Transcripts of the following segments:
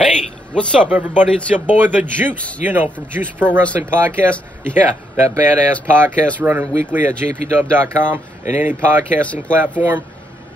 Hey, what's up, everybody? It's your boy, The Juice, you know, from Juice Pro Wrestling Podcast. Yeah, that badass podcast running weekly at jpdub.com and any podcasting platform.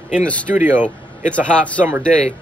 In the studio, it's a hot summer day.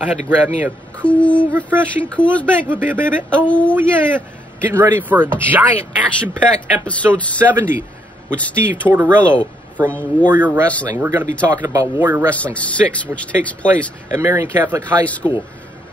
I had to grab me a cool, refreshing Coors Banquet beer, baby. Oh, yeah. Getting ready for a giant action packed episode 70 with Steve Tortorello from Warrior Wrestling. We're going to be talking about Warrior Wrestling 6, which takes place at Marian Catholic High School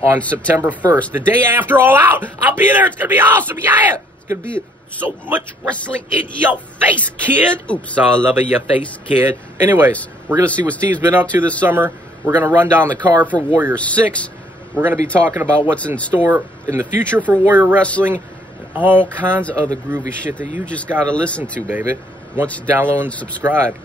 on September 1st. The day after All Out, I'll be there. It's going to be awesome. Yeah. It's going to be so much wrestling in your face, kid. Oops, all over your face, kid. Anyways, we're going to see what Steve's been up to this summer. We're going to run down the card for Warrior 6. We're going to be talking about what's in store in the future for Warrior Wrestling and all kinds of other groovy shit that you just got to listen to, baby. Once you download and subscribe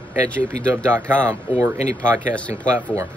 at jpdub.com or any podcasting platform.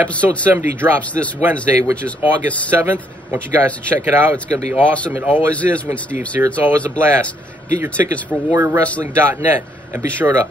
Episode 70 drops this Wednesday, which is August 7th. I want you guys to check it out. It's going to be awesome. It always is when Steve's here. It's always a blast. Get your tickets for warriorwrestling.net and be sure to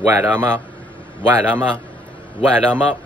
wad 'em up, wad 'em up, wad 'em up.